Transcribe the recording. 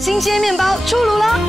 新鲜面包出炉了。